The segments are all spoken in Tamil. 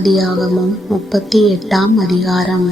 ஆதியாகமம் முப்பத்தி எட்டாம் அதிகாரம்.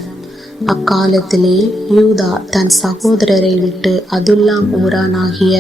அக்காலத்திலே யூதா தன் சகோதரரை விட்டு அதுல்லாம் ஊரானாகிய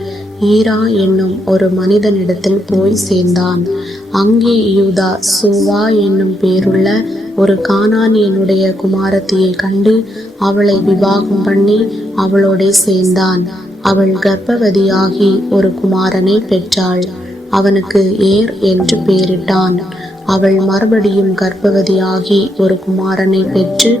ஈரா என்னும் ஒரு மனிதனிடத்தில் போய் சேர்ந்தான். அங்கே யூதா சுவா என்னும் பேருள்ள ஒரு கானானியனுடைய குமாரத்தியை கண்டு அவளை விவாகம் பண்ணி அவளோடே சேர்ந்தான். அவள் கர்ப்பவதியாகி ஒரு குமாரனை பெற்றாள். அவனுக்கு ஏர் என்று பெயரிட்டான் அவள் மறுபடியும் கர்ப்பவதியாகி ஒரு குமாரனை பெற்று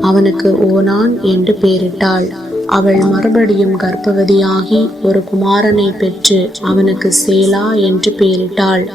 அவனுக்கு ஓனான் என்று பெயரிட்டாள். அவள் மறுபடியும் கர்ப்பவதியாகி ஒரு குமாரனை பெற்று அவனுக்கு சேலா என்று பெயரிட்டாள்.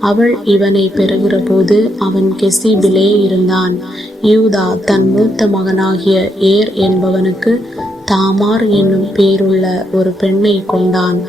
அவள் இவனை பெறுகிற போது அவன் கெசிபிலே இருந்தான். யூதா தன் மூத்த மகனாகிய ஏர் என்பவனுக்கு தாமார் என்னும் பேருள்ள ஒரு பெண்ணை கொண்டான்.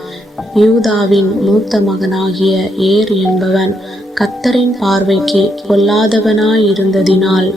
யூதாவின் மூத்த மகனாகிய ஏர் என்பவன் கத்தரின் பார்வைக்கு பொல்லாதவனாயிருந்ததினால்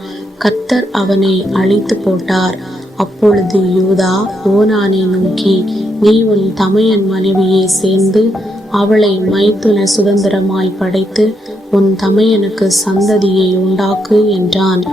கத்தர் அவனை அழித்து போட்டார். அப்பொழுது யூதா ஓனானை நோக்கி நீ உன் தமையன் மனைவியை சேர்ந்து அவளை மைத்துன சுதந்திரமாய் படைத்து உன் தமையனுக்கு சந்ததியை உண்டாக்கு என்றான்.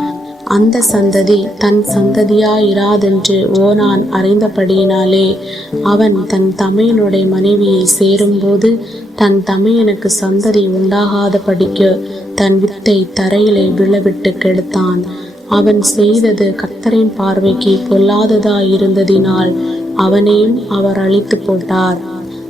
அந்த சந்ததி தன் சந்ததியாயிராதென்று ஓனான் அறிந்தபடியினாலே அவன் தன் தமையனுடைய மனைவியை சேரும்போது தன் தமையனுக்கு சந்ததி உண்டாகாதபடிக்கு தன் வித்தை தரையிலே விழவிட்டு கெடுத்தான். அவன் செய்தது கத்தரின் பார்வைக்கு பொல்லாததாயிருந்ததினால் அவனையும் அவர் அழித்து போட்டார்.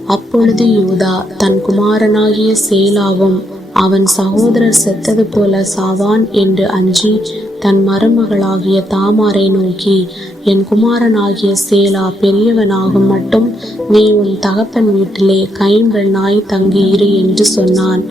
அப்பொழுது யூதா தன் குமாரனாகிய சேலாவும் அவன் சகோதரர் செத்தது போல சாவான் என்று அஞ்சி தன் மருமகளாகிய தாமாரை நோக்கி என் குமாரனாகிய சேலா பெரியவனாகும் மட்டும் நீ உன் தகப்பன் வீட்டிலே கைம்பெண்ணாய் தங்கியிரு என்று சொன்னான்.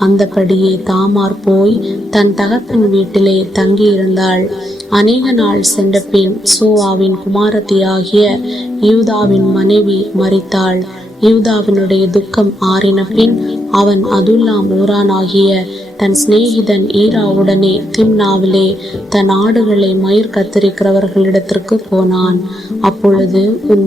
அந்தபடியே தாமார் போய் தன் தகப்பன் வீட்டிலே தங்கியிருந்தாள். அநேக நாள் சென்ற பின் சோவாவின் குமாரத்தியாகிய யூதாவின் மனைவி மறித்தாள் யூதாவினுடைய துக்கம் ஆறின பின் அவன் அதுல்லாம் ஊரானாகிய தன் சிநேகிதன் ஈராவுடனே திம்னாவிலே தன் ஆடுகளை மயிர் கத்தரிக்கிறவர்களிடத்திற்கு போனான். அப்பொழுது உன்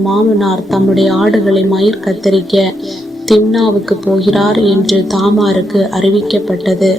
மாமனார் தம்முடைய ஆடுகளை மயிர் கத்தரிக்க திம்னாவுக்கு போகிறார் என்று தாமாருக்கு அறிவிக்கப்பட்டது.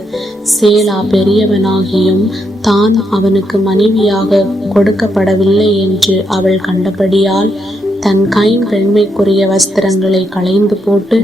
சேலா பெரியவனாகியும் தான் அவனுக்கு மனைவியாக கொடுக்கப்படவில்லை என்று அவள் கண்டபடியால் தன் கைம்பெண்மைக்குரிய வஸ்திரங்களை களைந்து போட்டு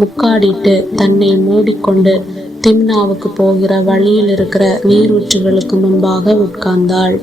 முக்காடிட்டு தன்னை மூடிக்கொண்டு திம்னாவுக்கு போகிற வழியில் இருக்கிற நீரூற்றுகளுக்கு முன்பாக உட்கார்ந்தாள்.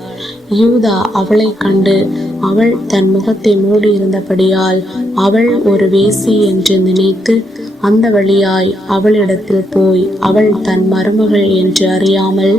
யூதா அவளை கண்டு அவள் தன் முகத்தை மூடியிருந்தபடியால் அவள் ஒரு வேசி என்று நினைத்து அந்த வழியாய் அவளிடத்தில் போய் அவள் தன் மருமகள் என்று அறியாமல்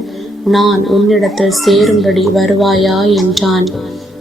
நான் உன்னிடத்தில் சேரும்படி வருவாயா? என்றான்.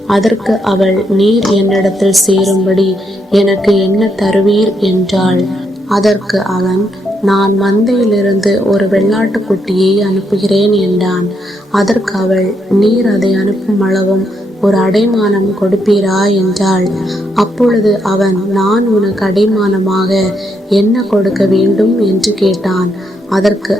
அதற்கு அவள் நீர் என்னிடத்தில் சேரும்படி எனக்கு என்ன தருவீர்? என்றாள். அதற்கு அவன் நான் மந்தையிலிருந்து ஒரு வெள்ளாட்டுக்குட்டியை அனுப்புகிறேன் என்றான். அதற்கு அவள் நீர் அதை அனுப்பும் அளவும் ஒரு அடைமானம் கொடுப்பீரா? என்றாள். அப்பொழுது அவன் நான் உனக்கு அடைமானமாக என்ன கொடுக்க வேண்டும்? என்று கேட்டான். அதற்கு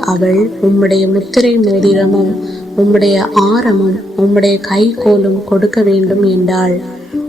அவள் உம்முடைய முத்திரை மோதிரமும் உம்முடைய ஆரமும் உம்முடைய கைகோலும் கொடுக்க வேண்டும் என்றாள்.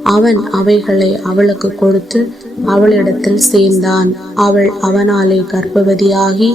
அவன் அவைகளை அவளுக்கு கொடுத்து அவளிடத்தில் சேர்ந்தான். அவள் அவனாலே கர்ப்பவதியாகி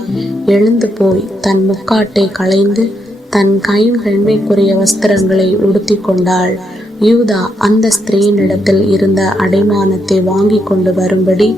எழுந்து போய் தன் முக்காட்டை களைந்து தன் கைம்பெண்மைக்குரிய வஸ்திரங்களை உடுத்தி கொண்டாள். யூதா அந்த ஸ்திரீனிடத்தில் இருந்த அடைமானத்தை வாங்கி கொண்டு வரும்படி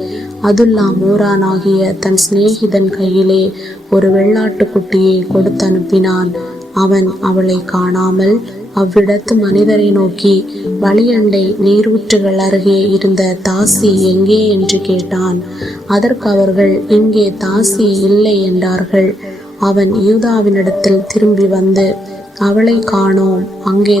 அதுல்லா மூரானாகிய தன் சிநேகிதன் கையிலே ஒரு வெள்ளாட்டு குட்டியை கொடுத்து அனுப்பினான் அவன் அவளை காணாமல் அவ்விடத்து மனிதரை நோக்கி வழியண்டை நீரூற்றுகள் அருகே இருந்த தாசி எங்கே? என்று கேட்டான். அதற்கு அவர்கள் இங்கே தாசி இல்லை என்றார்கள். அவன் யூதாவினிடத்தில் திரும்பி வந்து அவளை காணோம் அங்கே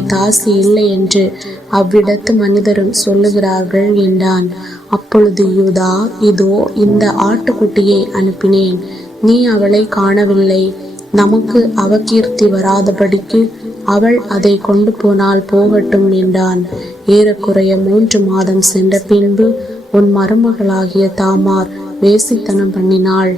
தாசி இல்லை என்று அவ்விடத்து மனிதரும் சொல்லுகிறார்கள் என்றான். அப்பொழுது யூதா இதோ இந்த ஆட்டுக்குட்டியை அனுப்பினேன். நீ அவளை காணவில்லை. நமக்கு அவகீர்த்தி வராதபடிக்கு அவள் அதை கொண்டு போனால் போகட்டும் என்றான். ஏறக்குறைய மூன்று மாதம் சென்ற பின்பு உன் மருமகளாகிய தாமார் வேசித்தனம் பண்ணினாள்.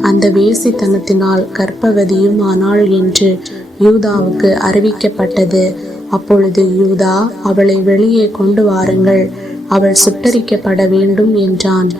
அந்த வேசித்தனத்தினால் கர்ப்பவதியும் ஆனாள் என்று யூதாவுக்கு அறிவிக்கப்பட்டது. அப்பொழுது யூதா அவளை வெளியே கொண்டு வாருங்கள். அவள் சுட்டரிக்கப்பட வேண்டும் என்றான்.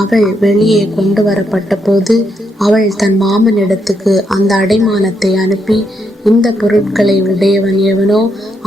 அவள் வெளியே கொண்டு வரப்பட்ட போது அவள் தன் மாமனிடத்துக்கு அந்த அடைமானத்தை அனுப்பி இந்த பொருட்களை உடையவன் எவனோ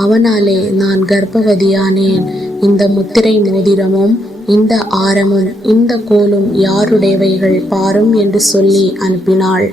அவனாலே நான் கர்ப்பவதியானேன். இந்த முத்திரை மோதிரமும் இந்த ஆரமும் இந்த கோலும் யாருடையவைகள் பாரும் என்று சொல்லி அனுப்பினாள்.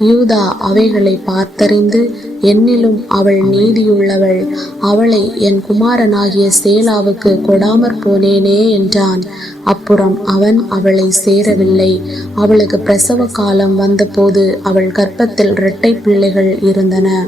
யூதா அவைகளை பார்த்தறிந்து என்னிலும் அவள் நீதியுள்ளவள். அவளை என் குமாரனாகிய சேலாவுக்கு கொடாமற் போனேனே என்றான். அப்புறம் அவன் அவளை சேரவில்லை. அவளுக்கு பிரசவ காலம் வந்தபோது அவள் கர்ப்பத்தில் இரட்டை பிள்ளைகள் இருந்தன.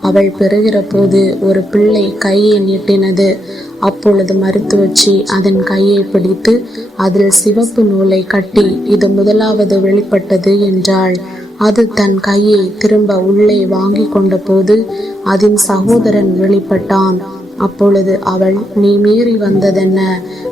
அவள் பெறுகிற போது ஒரு பிள்ளை கையை நீட்டினது. அப்பொழுது மருத்துவச்சி அதன் கையை பிடித்து அதில் சிவப்பு நூலை கட்டி இது முதலாவது வெளிப்பட்டது என்றாள். அது தன் கையை திரும்ப உள்ளே வாங்கி கொண்ட போது அதன் சகோதரன் வெளிப்பட்டான். அப்பொழுது அவள் நீ மீறி வந்ததென்ன?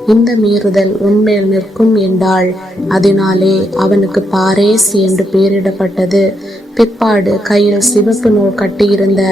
இந்த மீறுதல் உன்மேல் நிற்கும் என்றாள். அதனாலே அவனுக்கு பாரேஸ் என்று பெயரிடப்பட்டது. பிற்பாடு கையில் சிவப்பு நூல் கட்டியிருந்த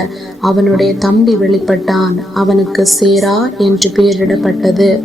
அவனுடைய தம்பி வெளிப்பட்டான். அவனுக்கு சேரா என்று பெயரிடப்பட்டது.